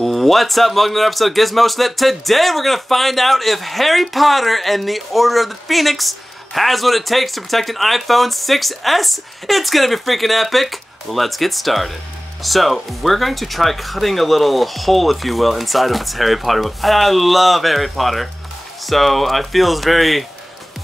What's up, welcome to another episode of Gizmo Slip. Today we're gonna find out if Harry Potter and the Order of the Phoenix has what it takes to protect an iPhone 6s. It's gonna be freaking epic. Let's get started. So, we're going to try cutting a little hole, if you will, inside of this Harry Potter book. I love Harry Potter. So, I feel very,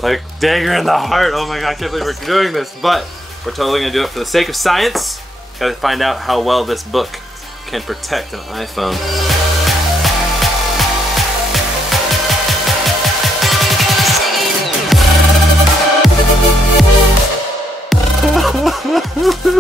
like, dagger in the heart. Oh my god, I can't believe we're doing this. But, we're totally gonna do it for the sake of science. Gotta find out how well this book can protect an iPhone.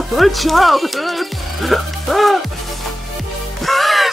My childhood!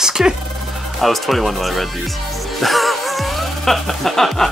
Just. I was 21 when I read these.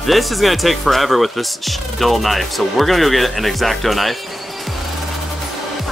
this is gonna take forever with this dull knife, so we're gonna go get an X-Acto knife.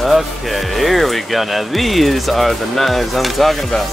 Okay, here we go. Now these are the knives I'm talking about.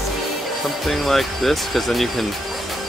Something like this, because then you can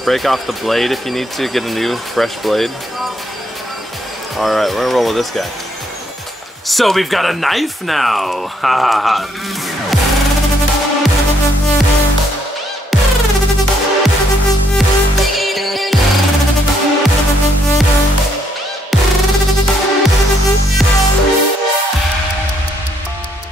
break off the blade if you need to, get a new fresh blade. All right, we're gonna roll with this guy. So we've got a knife now. Ha ha ha.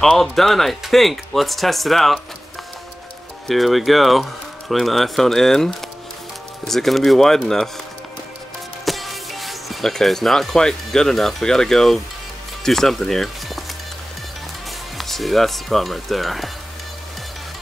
All done, I think. Let's test it out. Here we go. Putting the iPhone in. Is it gonna be wide enough? Okay, it's not quite good enough. We gotta go do something here. See, that's the problem right there.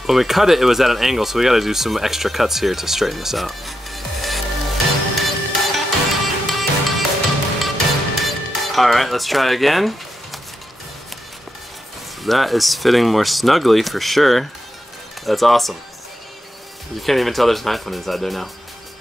When we cut it, it was at an angle, so we gotta do some extra cuts here to straighten this out. All right, let's try again. That is fitting more snugly for sure. That's awesome. You can't even tell there's an iPhone inside there now.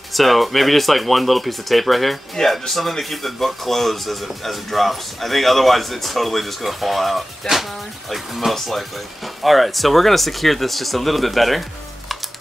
So maybe just like one little piece of tape right here. Yeah, just something to keep the book closed as it as it drops. I think otherwise it's totally just gonna fall out. Definitely. Like most likely. All right, so we're gonna secure this just a little bit better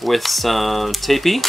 with some tapey.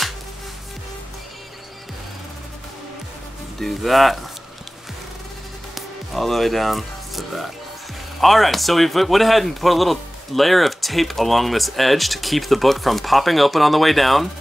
Do that all the way down to that. All right, so we went ahead and put a little layer of tape along this edge to keep the book from popping open on the way down.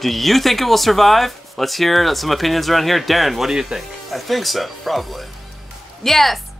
Do you think it will survive? Let's hear some opinions around here. Darren, what do you think? I think so, probably. Yes.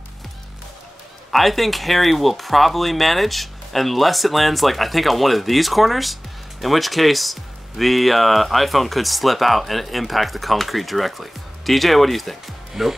I think Harry will probably manage unless it lands like I think on one of these corners, in which case the uh, iPhone could slip out and impact the concrete directly. DJ, what do you think? Nope.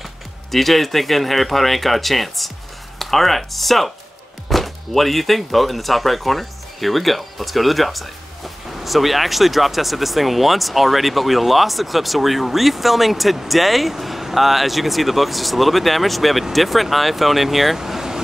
DJ is thinking Harry Potter ain't got a chance. All right, so what do you think? Vote in the top right corner. Here we go. Let's go to the drop site. So we actually drop tested this thing once already, but we lost the clip, so we're refilming today. Uh, as you can see, the book is just a little bit damaged. We have a different iPhone in here.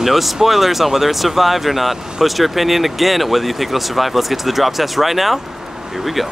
No spoilers on whether it survived or not. Post your opinion again, whether you think it'll survive. Let's get to the drop test right now. Here we go.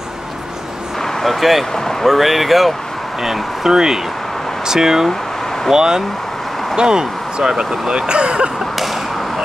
Okay, we're ready to go. In three, two, one, boom. Sorry about the delay.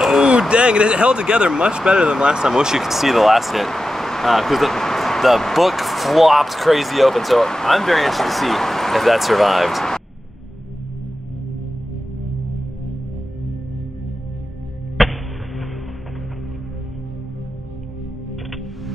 oh, dang, it held together much better than last time. I Wish you could see the last hit. Uh, because the, the book flopped crazy open, so I'm very interested to see if that survived.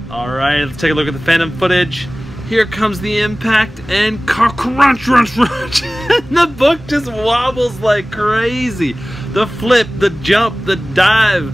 All right, let's take a look at the Phantom footage. Here comes the impact and crunch, crunch, crunch. the book just wobbles like crazy. The flip, the jump, the dive,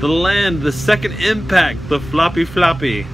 the land, the second impact, the floppy floppy.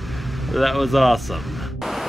That was awesome.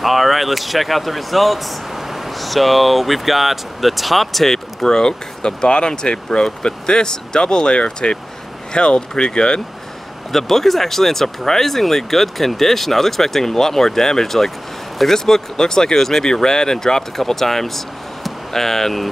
All right, let's check out the results. So we've got the top tape broke, the bottom tape broke, but this double layer of tape held pretty good. The book is actually in surprisingly good condition. I was expecting a lot more damage. Like, like this book looks like it was maybe read and dropped a couple times. And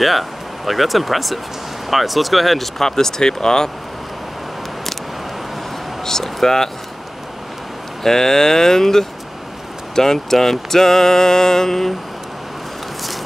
yeah, like that's impressive. All right, so let's go ahead and just pop this tape off. Just like that. And dun dun dun.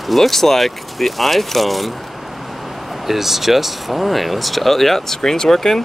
Looks like the iPhone is just fine. Let's, oh yeah, the screen's working.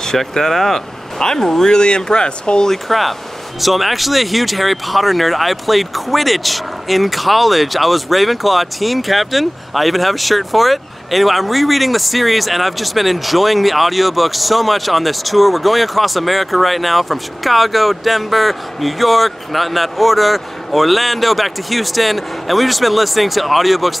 Check that out. I'm really impressed, holy crap. So I'm actually a huge Harry Potter nerd. I played Quidditch in college. I was Ravenclaw team captain. I even have a shirt for it. Anyway, I'm rereading the series and I've just been enjoying the audiobook so much on this tour. We're going across America right now from Chicago, Denver, New York, not in that order, Orlando, back to Houston, and we've just been listening to audiobooks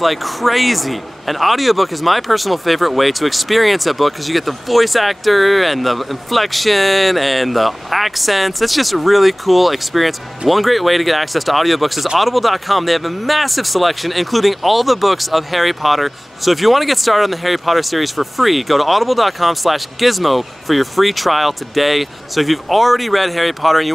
like crazy. An audiobook is my personal favorite way to experience a book because you get the voice actor and the inflection and the accents. It's just a really cool experience. One great way to get access to audiobooks is audible.com. They have a massive selection including all the books of Harry Potter. So if you want to get started on the Harry Potter series for free, go to audible.com slash gizmo for your free trial today. So if you've already read Harry Potter and you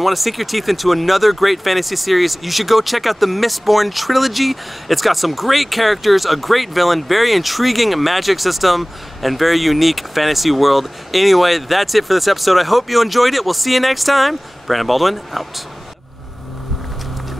want to sink your teeth into another great fantasy series, you should go check out the Mistborn trilogy. It's got some great characters, a great villain, very intriguing magic system, and very unique fantasy world. Anyway, that's it for this episode. I hope you enjoyed it. We'll see you next time. Brandon Baldwin, out.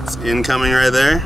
It's incoming right there.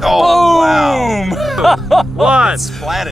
Oh, wow. One. Splatted.